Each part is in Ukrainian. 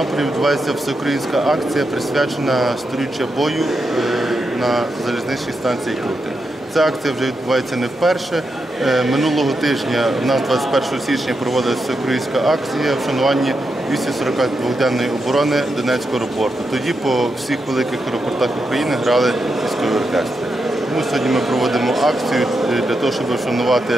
Тернополі відбувається всеукраїнська акція, присвячена сторіччя бою е, на залізничній станції Крути. Ця акція вже відбувається не вперше. Е, Минулого тижня у нас 21 січня проводилася всеукраїнська акція вшанування 242-денної оборони Донецького аеропорту. Тоді по всіх великих аеропортах України грали військові оркестри. Тому сьогодні ми проводимо акцію е, для того, щоб вшанувати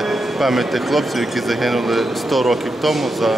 пам'ять тих хлопців, які загинули 100 років тому за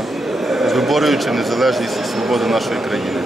виборюючи незалежність і свободу нашої країни.